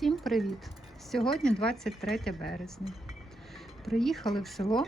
Всім привіт! Сьогодні 23 березня. Приїхали в село.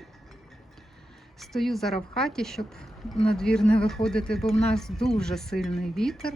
Стою зараз в хаті, щоб на двір не виходити, бо в нас дуже сильний вітер.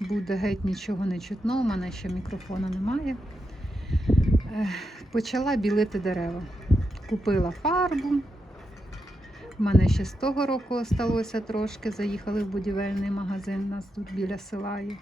Буде геть нічого не чутно, у мене ще мікрофона немає. Почала білити дерева. Купила фарбу. У мене ще з того року осталося трошки. Заїхали в будівельний магазин, у нас тут біля села є.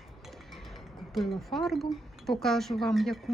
Купила фарбу, покажу вам яку.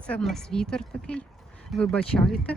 Це в нас вітер такий. Вибачайте.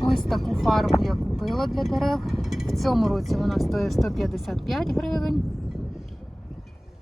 Ось таку фарбу я купила для дерев. В цьому році вона стоїть 155 гривень.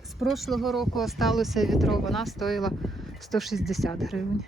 З прошлого року осталося відро, вона стоїла 160 гривень.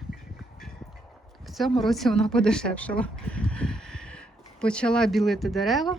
В цьому році вона подешевшала. Почала білити дерева.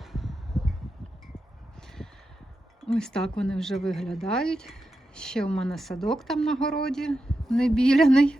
Ось так вони вже виглядають. Ще у мене садок там на городі, не біляний.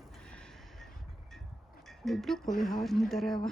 Люблю, коли гарні дерева.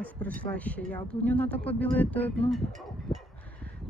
Ось прийшла ще яблуню, треба побілити одну.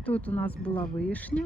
Тут у нас була вишня.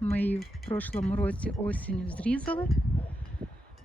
Ми її в прошлому році осінню зрізали,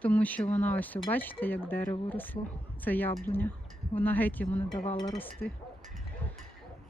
тому що вона ось, бачите, як дерево росло. Це яблуня. Вона геть йому не давала рости.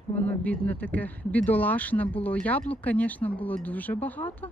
Воно бідне таке бідолашне було. Яблук, звісно, було дуже багато.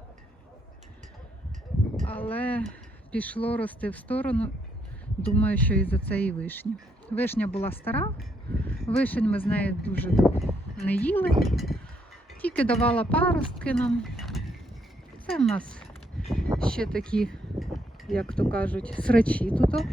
Але пішло рости в сторону. Думаю, що із-за цієї вишні. Вишня була стара, вишень ми з нею дуже не їли, тільки давала паростки нам. Це в нас ще такі, як то кажуть, срачі тут.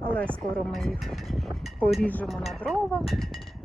Але скоро ми їх поріжемо на дрова.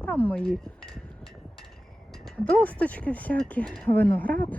Там мої досточки всякі, виноград.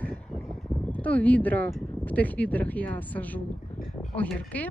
То відра, в тих відрах я сажу огірки.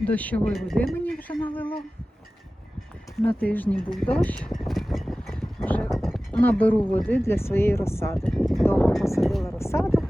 Дощової води мені вже налило. На тижні був дощ. Вже наберу води для своєї розсади. Вдома посадила розсаду.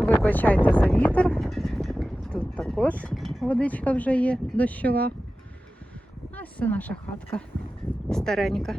Вибачайте за вітер. Тут також водичка вже є дощова. Це наша хатка старенька.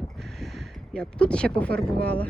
Я б тут ще пофарбувала,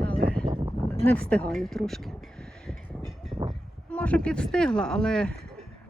але не встигаю трошки. Може б і встигла, але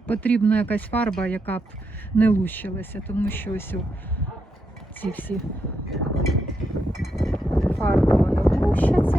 потрібна якась фарба, яка б не лущилася, тому що ось ці всі фарби вони лущаться.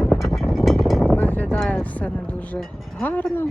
Виглядає все не дуже гарно.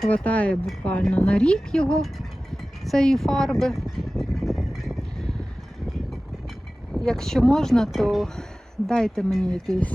Хватає буквально на рік його цієї фарби. Якщо можна, то дайте мені якийсь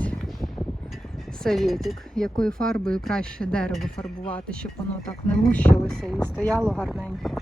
совєтик, якою фарбою краще дерево фарбувати, щоб воно так не лущилося і стояло гарненько.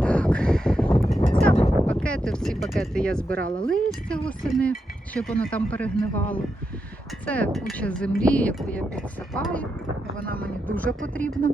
Так, це пакети. В ці пакети я збирала листя восени, щоб воно там перегнивало. Це куча землі, яку я підсипаю. Вона мені дуже потрібна,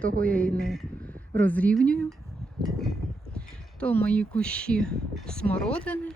того я її не розрівнюю. То мої кущі смородини.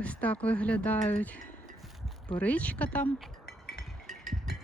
Ось так виглядають. Поричка там.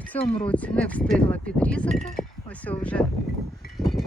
В цьому році не встигла підрізати. Ось вже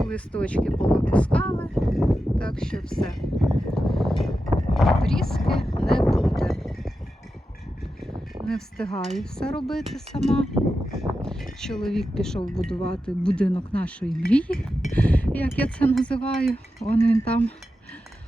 листочки повипускали. Так що все. Тріски не буде. Не встигаю все робити сама. Чоловік пішов будувати будинок нашої мрії, як я це називаю. Он він там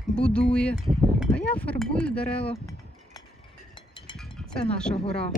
будує. А я фарбую дерева. Це наша гора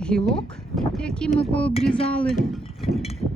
гілок, які ми пообрізали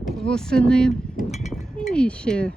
восени. І ще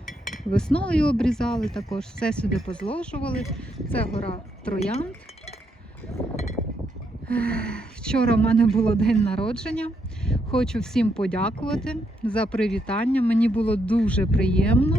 весною обрізали також. Все сюди позложували. Це гора Троянд. Вчора в мене було день народження. Хочу всім подякувати за привітання. Мені було дуже приємно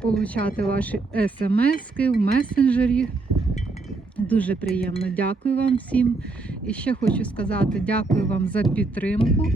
получати ваші смски в месенджері. Дуже приємно. Дякую вам всім. І ще хочу сказати дякую вам за підтримку.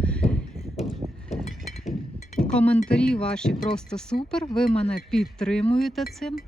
Коментарі ваші просто супер. Ви мене підтримуєте цим.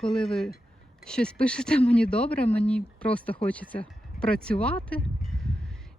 Коли ви щось пишете мені добре, мені просто хочеться працювати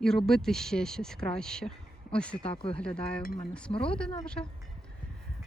і робити ще щось краще. Ось отак виглядає в мене смородина вже.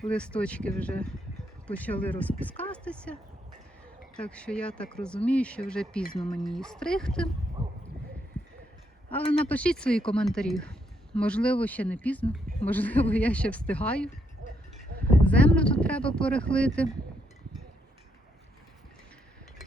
Листочки вже почали розпускатися. Так що я так розумію, що вже пізно мені її стригти. Але напишіть свої коментарі. Можливо, ще не пізно, можливо, я ще встигаю. Землю тут треба порихлити.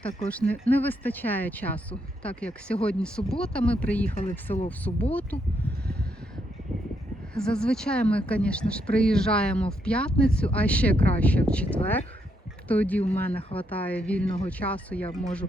Також не, не вистачає часу, так як сьогодні субота, ми приїхали в село в суботу. Зазвичай ми, звісно ж, приїжджаємо в п'ятницю, а ще краще в четвер. Тоді в мене вистачає вільного часу, я можу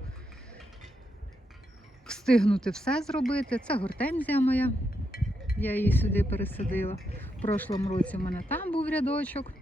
встигнути все зробити. Це гортензія моя. Я її сюди пересадила. В прошлому році в мене там був рядочок,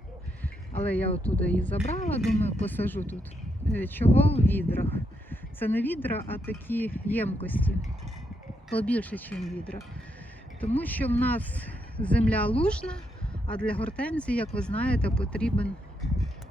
але я оттуда її забрала, думаю, посажу тут. Е, Чого в відрах? Це не відра, а такі ємкості. Побільше, ніж відра. Тому що в нас земля лужна, а для гортензії, як ви знаєте, потрібен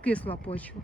кисла почва.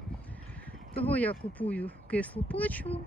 Того я купую кислу почву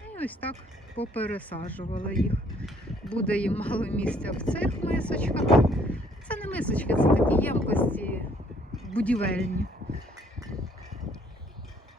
і ось так попересаджувала їх. Буде їм мало місця в цих мисочках. Це не мисочки, це такі ємкості будівельні.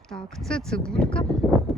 Так, це цибулька.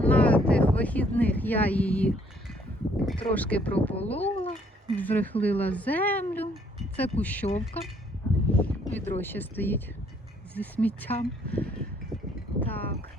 На тих вихідних я її трошки прополола, зрихлила землю. Це кущовка. Відро ще стоїть зі сміттям. Так,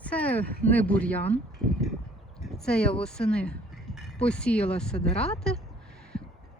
це не бур'ян. Це я восени посіяла сидирати.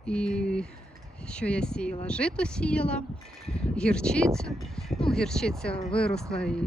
І що я сіяла? Жито сіяла, гірчицю. Ну, гірчиця виросла і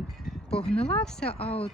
погнилася, а от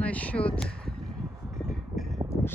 насчет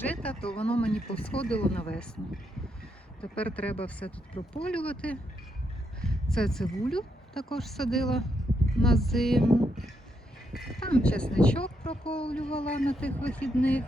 жита, то воно мені повсходило на весну. Тепер треба все тут прополювати. Це цибулю також садила на зиму. Там чесничок прополювала на тих вихідних.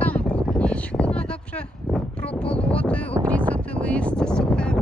Там клубничку треба вже прополоти, обрізати листя сухе.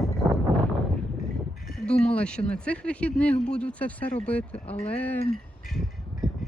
Думала, що на цих вихідних буду це все робити, але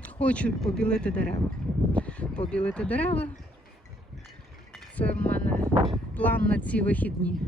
хочу побілити дерева. Побілити дерева. Це в мене план на ці вихідні.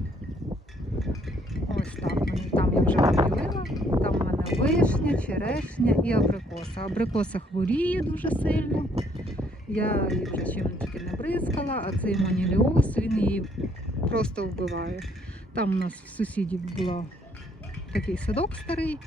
Ось так там я вже побілила. Там в мене вишня, черешня і абрикоса. Абрикоса хворіє дуже сильно. Я її вже чим тільки не бризкала, а цей маніліоз, він її просто вбиває. Там у нас в сусідів була такий садок старий.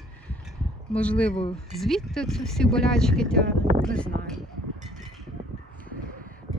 Можливо, звідти ці всі болячки тягне, не знаю.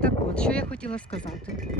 Так от, що я хотіла сказати.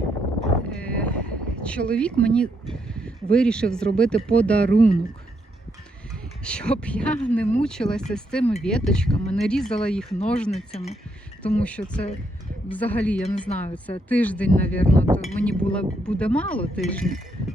Е, чоловік мені вирішив зробити подарунок, щоб я не мучилася з цими віточками, не різала їх ножницями, тому що це взагалі, я не знаю, це тиждень, мабуть, мені було, буде мало тижня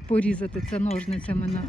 порізати це ножницями на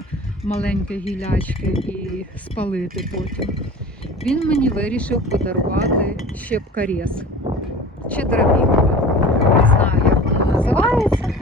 маленькі гілячки і спалити потім. Він мені вирішив подарувати щепкарез чи драбінка. Не знаю, як воно називається,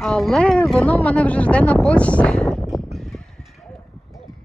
але воно в мене вже жде на почті.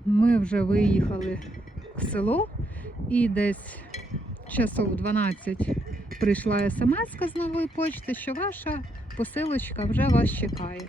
Ми вже виїхали в село і десь часов 12 прийшла смс з нової почти, що ваша посилочка вже вас чекає.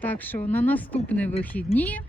Так що на наступні вихідні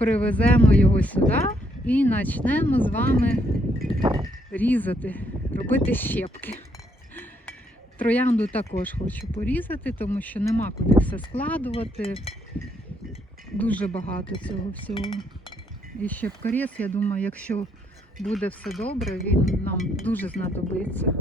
привеземо його сюди і почнемо з вами різати, робити щепки. Троянду також хочу порізати, тому що нема куди все складувати. Дуже багато цього всього. І щепкарець, я думаю, якщо буде все добре, він нам дуже знадобиться.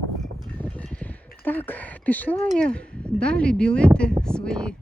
Так, пішла я далі білити свої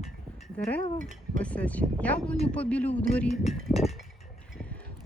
дерева. Ось яблуню побілю в дворі.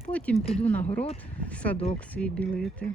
Потім піду на город, садок свій білити.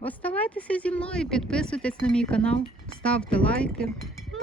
Оставайтеся зі мною, підписуйтесь на мій канал, ставте лайки,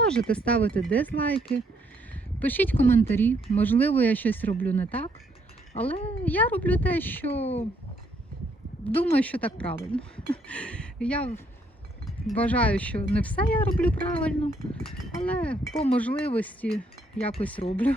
можете ставити дизлайки, пишіть коментарі, можливо, я щось роблю не так, але я роблю те, що думаю, що так правильно. Я вважаю, що не все я роблю правильно, але по можливості якось роблю.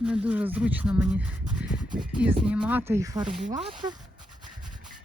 Не дуже зручно мені і знімати, і фарбувати.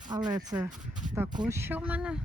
Але це також ще в мене.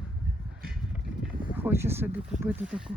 Хочу собі купити таку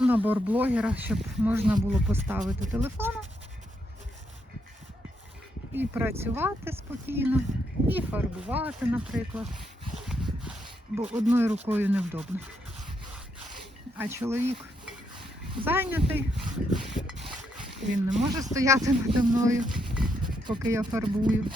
набор блогера, щоб можна було поставити телефон і працювати спокійно, і фарбувати, наприклад. Бо одною рукою невдобно. А чоловік зайнятий, він не може стояти надо мною, поки я фарбую.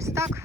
Ось так.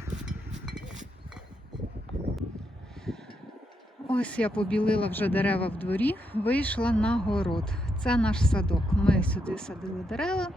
Ось я побілила вже дерева в дворі, вийшла на город. Це наш садок. Ми сюди садили дерева.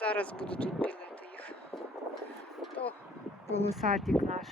Зараз буду тут білити їх. То полосатік наш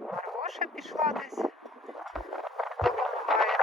Маргоша пішла десь. Допомагає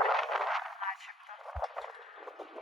начебто.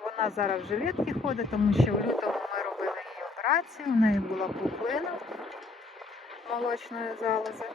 Вона зараз в жилетці ходить, тому що в лютому ми робили її операцію. У неї була пухлина молочної залози.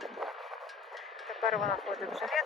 Тепер вона ходить в застудити.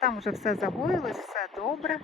Там вже все загоїлось, все добре.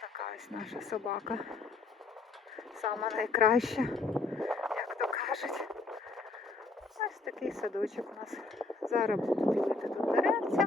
Така ось наша собака. Сама найкраща, як то кажуть. Ось такий садочок у нас. Зараз буду білити тут деревця.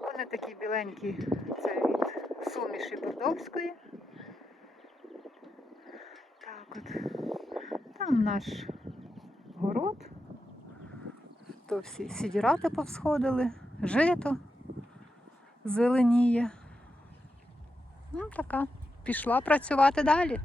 Вони такі біленькі, це від суміші Бордовської. Так от. Там наш город. То всі сідірати повсходили, жито зеленіє. Ну, така. Пішла працювати далі.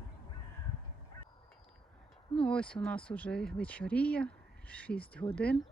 Ну, ось у нас уже вечоріє, 6 годин.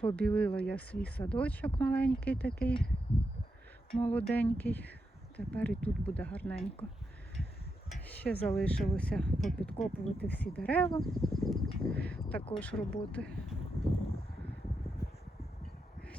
Побілила я свій садочок маленький такий, молоденький. Тепер і тут буде гарненько. Ще залишилося попідкопувати всі дерева. Також роботи.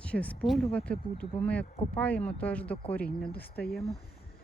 Ще сполювати буду, бо ми як копаємо, то аж до коріння достаємо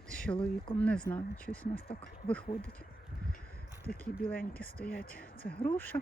з чоловіком. Не знаю, щось у нас так виходить. Такі біленькі стоять. Це груша.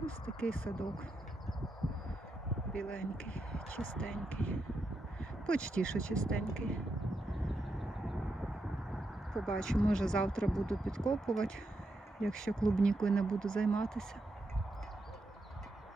Ось такий садок. Біленький, чистенький. Почти що чистенький. Побачу, може завтра буду підкопувати, якщо клубнікою не буду займатися.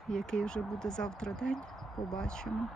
Який вже буде завтра день, побачимо.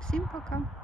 Всім пока!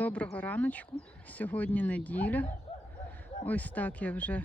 Доброго раночку. Сьогодні неділя. Ось так я вже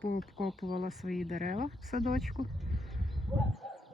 пообкопувала свої дерева в садочку.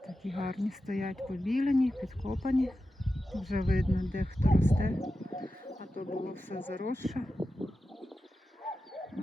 Такі гарні стоять побіляні, підкопані. Вже видно, де хто росте, а то було все заросше.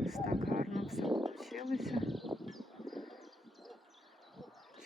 Ось так гарно все вийшло.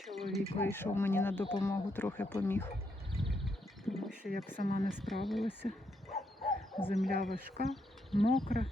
Чоловік вийшов мені на допомогу, трохи поміг, тому що я б сама не справилася. Земля важка, мокра.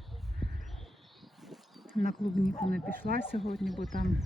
На клубніку не пішла сьогодні, бо там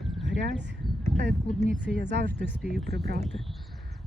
грязь. Та й в клубніці я завжди вспію прибрати.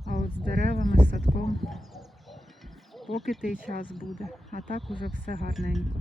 А от з деревами, з садком, поки той час буде, а так уже все гарненько.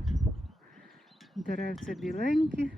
Деревця біленькі,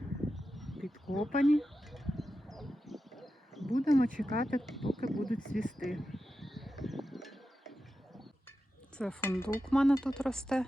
підкопані. Будемо чекати, поки будуть цвісти. Це фундук в мене тут росте.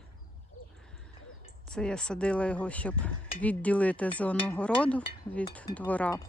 Це я садила його, щоб відділити зону городу від двора.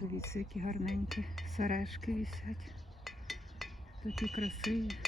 Дивіться, які гарненькі сережки висять. Такі красиві.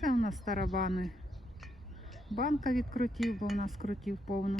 Це у нас тарабани. Банка від крутів, бо у нас крутів повно.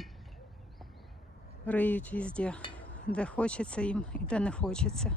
Риють везде, де хочеться їм і де не хочеться.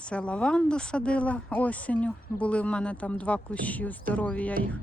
Це лаванду садила осінню. Були в мене там два кущі здорові, я їх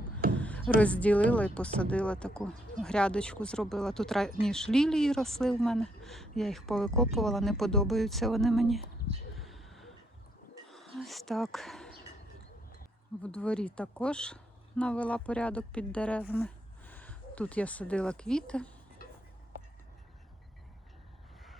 розділила і посадила таку грядочку зробила. Тут раніше лілії росли в мене. Я їх повикопувала, не подобаються вони мені. Ось так. В дворі також навела порядок під деревами. Тут я садила квіти.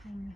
М,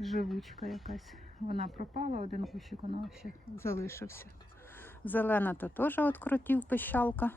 Живучка якась. Вона пропала, один кущик воно ще залишився. Зелена то теж от кротів пищалка.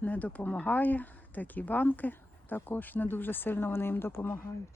Не допомагає. Такі банки також не дуже сильно вони їм допомагають.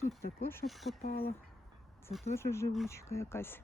Тут також от попало. Це теж живучка якась.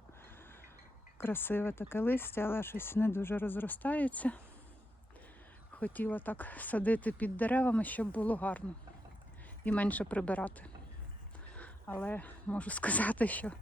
Красиве таке листя, але щось не дуже розростається. Хотіла так садити під деревами, щоб було гарно і менше прибирати. Але можу сказати, що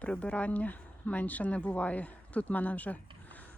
прибирання менше не буває. Тут в мене вже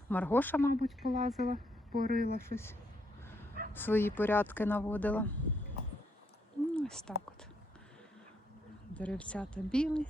Маргоша, мабуть, полазила, порила щось, свої порядки наводила. Ну, ось так от. Деревцята білі,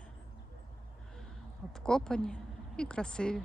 обкопані і красиві.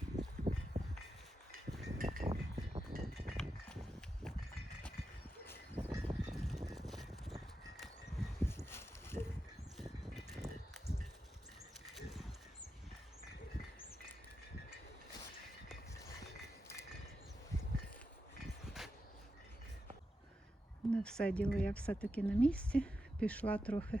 Не все діло я все-таки на місці. Пішла трохи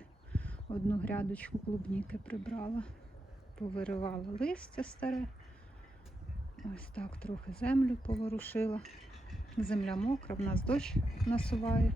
одну грядочку клубніки прибрала, повиривала листя старе. Ось так трохи землю поворушила. Земля мокра, в нас дощ насуває.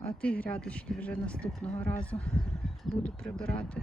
А ті грядочки вже наступного разу буду прибирати.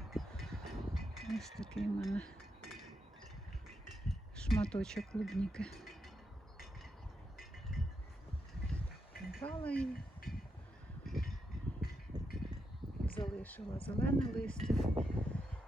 Ось такий в мене шматочок клубніки. Прибрала її. Залишила зелене листя.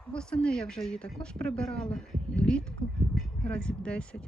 Восени я вже її також прибирала і влітку разів 10.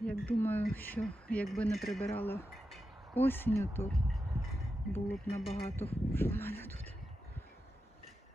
Як думаю, що якби не прибирала осінню, то було б набагато хуже в мене тут.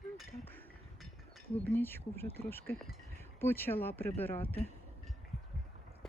Ну так, клубничку вже трошки почала прибирати.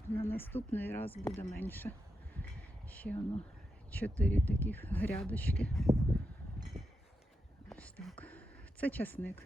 На наступний раз буде менше. Ще воно чотири таких грядочки. Ось так. Це часник.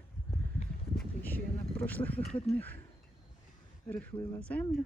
Те, що я на прошлих виходних рихлила землю.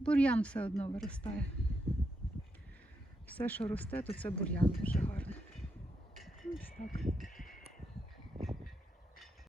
Бур'ян все одно виростає. Все, що росте, то це бур'ян дуже гарно. Ось так.